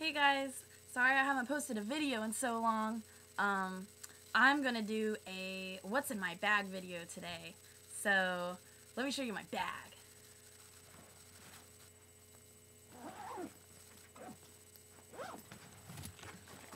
Hey guys, sorry I haven't posted a video in so long. Um, I'm gonna do a what's in my bag video today. So, let me show you my bag.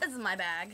This is my bag.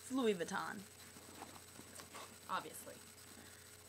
It's Louis Vuitton. Obviously.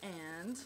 And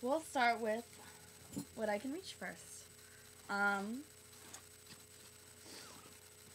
we'll start with what I can reach first. Um,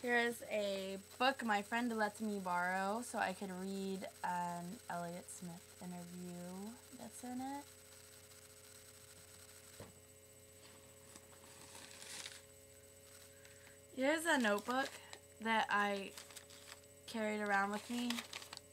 here is a book my friend lets me borrow so I could read an Elliott Smith interview that's in it. Here's a notebook that I carried around with me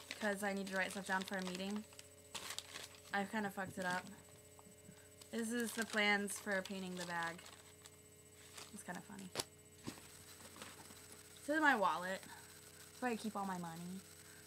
because I need to write stuff down for a meeting. I've kind of fucked it up. This is the plans for painting the bag. It's kind of funny. This is my wallet. It's where I keep all my money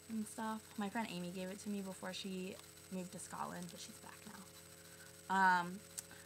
and stuff. My friend Amy gave it to me before she moved to Scotland, but she's back now. Um,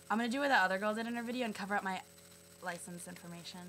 I'm going to do what the other girl did in her video and cover up my license information.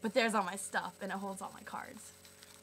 But there's all my stuff, and it holds all my cards.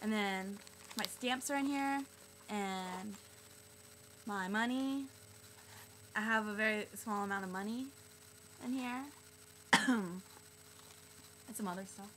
And then my stamps are in here, and my money. I have a very small amount of money in here. and some other stuff.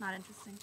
Not interesting.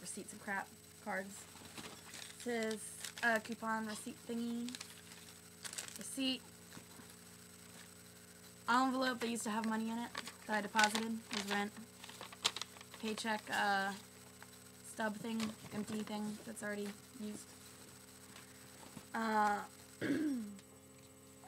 Receipts and crap. Cards. This is a coupon receipt thingy. Receipt. Envelope that used to have money in it that I deposited. Was rent. Paycheck uh, stub thing. Empty thing that's already used. Uh,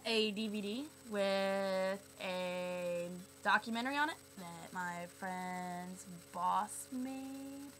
a DVD with a documentary on it that my friend's boss made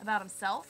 about himself,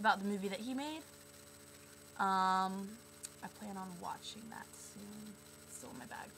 about the movie that he made. Um, I plan on watching that soon. It's still in my bag.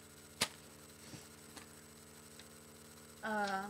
Uh,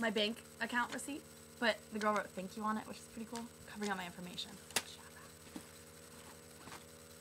my bank account receipt, but the girl wrote thank you on it, which is pretty cool, covering up my information.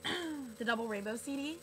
the Double Rainbow CD.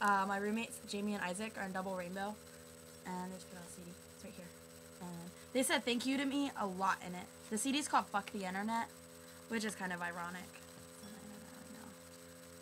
Uh, my roommates, Jamie and Isaac, are in Double Rainbow, and they just put a CD. It's right here. And they said thank you to me a lot in it. The CD is called Fuck the Internet, which is kind of ironic.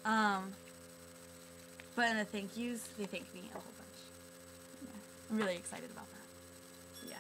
Um, but in the thank yous, they thank me a whole bunch. Yeah. I'm really excited about that. Yeah.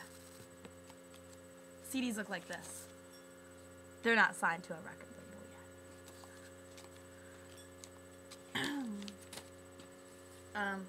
CDs look like this. They're not signed to a record label yet. Um,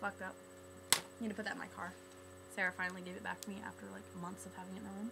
fucked up. Need to put that in my car. Sarah finally gave it back to me after like months of having it in my room.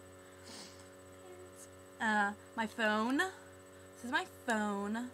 Uh, my phone. This is my phone.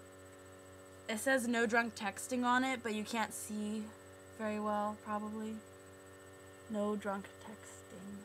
It says no drunk texting on it, but you can't see very well, probably. No drunk texting.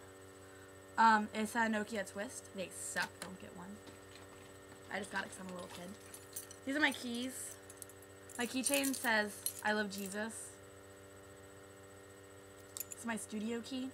Um, it's a Nokia Twist. They suck. Don't get one. I just got it because I'm a little kid. These are my keys. My keychain says, I love Jesus. Is my studio key.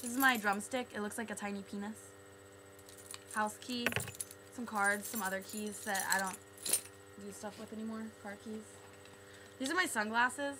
This is my drumstick. It looks like a tiny penis. House key. Some cards, some other keys that I don't do stuff with anymore. Car keys. These are my sunglasses.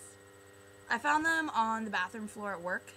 I found them on the bathroom floor at work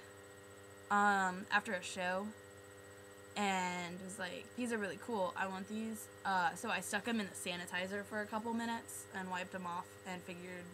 um, after a show and was like, these are really cool. I want these. Uh, so I stuck them in the sanitizer for a couple minutes and wiped them off and figured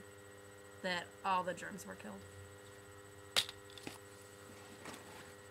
that all the germs were killed.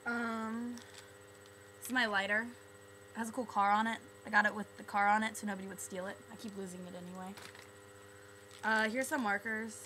Um, this is my lighter. It has a cool car on it. I got it with the car on it so nobody would steal it. I keep losing it anyway. Uh, here's some markers.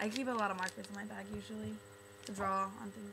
I keep a lot of markers in my bag usually to draw on things.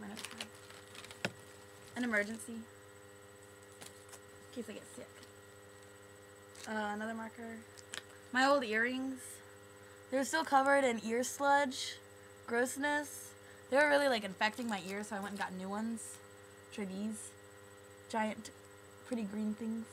My notepad. An emergency. In case I get sick. Uh, another marker. My old earrings. They're still covered in ear sludge. Grossness. They were really like infecting my ears so I went and got new ones. Which these. Giant pretty green things.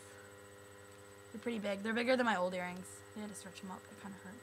They're pretty big. They're bigger than my old earrings. They had to stretch them up. It kind of hurt,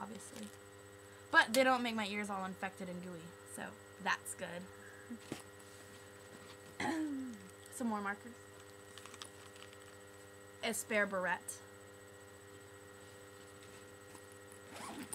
obviously. But they don't make my ears all infected and gooey, so that's good. Some more markers. Spare barrette.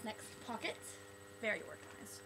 Next pocket. Very organized.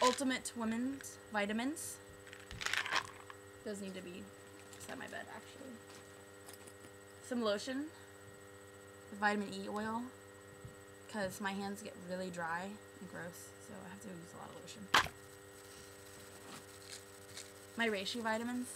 Ultimate Women's Vitamins. Those need to be beside my bed, actually. Some lotion. With vitamin E oil. Because my hands get really dry and gross. So I have to use a lot of lotion. My reishi vitamins.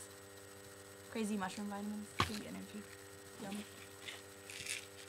Crazy mushroom vitamins. Give you energy. Yum.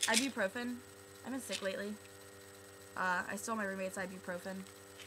Ibuprofen. I've been sick lately. Uh, I stole my roommate's ibuprofen.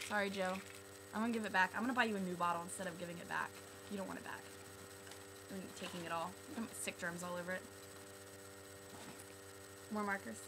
Sorry, Joe. I'm gonna give it back. I'm gonna buy you a new bottle instead of giving it back. You don't want it back. I'm taking it all. I'm Sick germs all over it. More markers.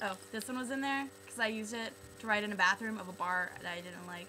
Oh, this one was in there because I used it to write in a bathroom of a bar that I didn't like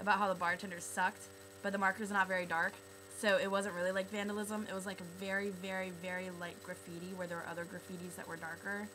about how the bartenders sucked, but the marker's are not very dark. So it wasn't really like vandalism. It was like a very, very, very light graffiti where there were other graffitis that were darker.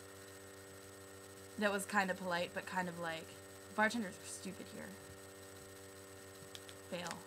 That was kind of polite, but kind of like, bartenders are stupid here. Fail.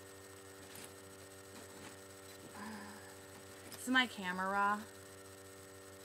This is my camera.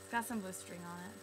It's got some blue string on it.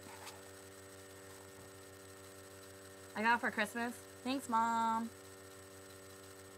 I got it for Christmas. Thanks, Mom.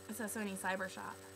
It's a Sony Cyber Cybershot.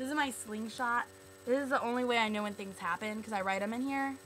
This is my slingshot. This is the only way I know when things happen because I write them in here.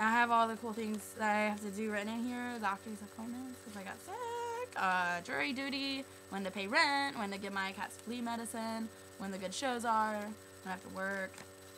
I have all the cool things that I have to do written in here. Doctor's appointments because I got sick. Uh, jury duty. When to pay rent. When to get my cat's flea medicine. When the good shows are. When I have to work.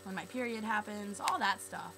When my period happens. All that stuff.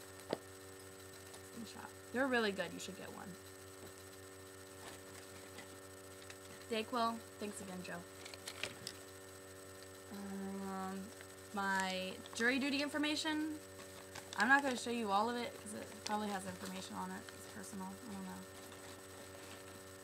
Slingshot. They're really good. You should get one. Dayquil. Thanks again, Joe. Um, my jury duty information. I'm not going to show you all of it because it probably has information on it. It's personal. I don't know.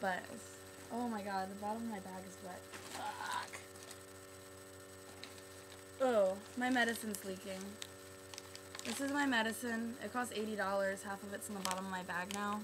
But, oh my god, the bottom of my bag is wet. Fuck. Oh, my medicine's leaking. This is my medicine. It costs $80. Half of it's in the bottom of my bag now.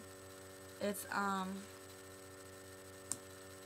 It's, um,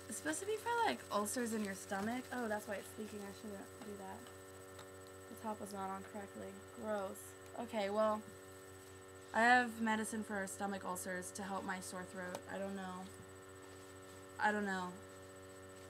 it's supposed to be for, like, ulcers in your stomach. Oh, that's why it's leaking. I shouldn't do that. Top was not on correctly. Gross. Okay, well, I have medicine for stomach ulcers to help my sore throat. I don't know. I don't know.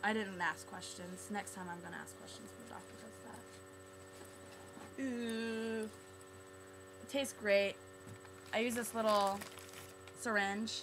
I didn't ask questions. Next time I'm going to ask questions when the doctor does that. Ooh. It tastes great. I use this little syringe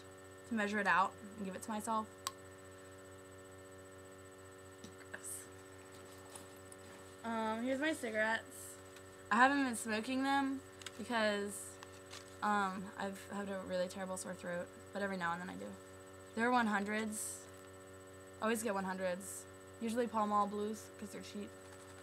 to measure it out and give it to myself. Um, here's my cigarettes. I haven't been smoking them because um, I've had a really terrible sore throat, but every now and then I do. They're 100s. Always get 100s. Usually Pall Mall Blues because they're cheap.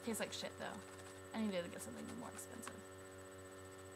Tastes like shit though. I need to get something more expensive.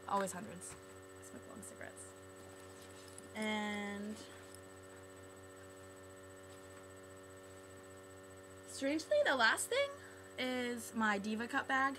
Always hundreds. I smoke long cigarettes. And strangely, the last thing is my Diva Cup bag.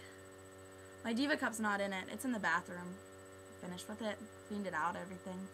My Diva Cup's not in it. It's in the bathroom. Finished with it. Cleaned it out, everything.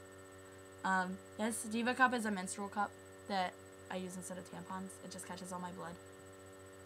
Um, this Diva Cup is a menstrual cup that I use instead of tampons. It just catches all my blood.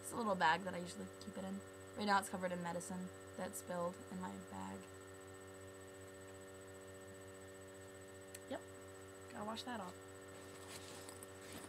It's a little bag that I usually keep it in. Right now it's covered in medicine that spilled in my bag. Yep. Gotta wash that off.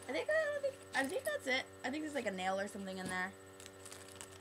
I think I, think I think that's it. I think there's like a nail or something in there.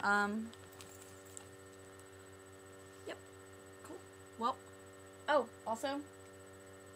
Um. Yep. Cool. Well. Oh, also,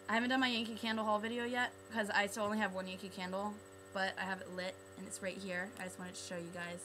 I haven't done my Yankee Candle haul video yet because I still only have one Yankee Candle, but I have it lit and it's right here. I just wanted to show you guys.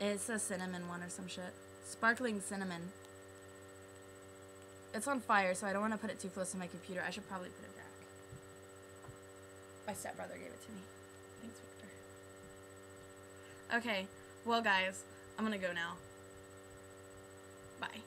It's a cinnamon one or some shit. Sparkling cinnamon. It's on fire, so I don't want to put it too close to my computer. I should probably put it back. My stepbrother gave it to me. Thanks, Victor. Okay. Well, guys, I'm gonna go now. Bye.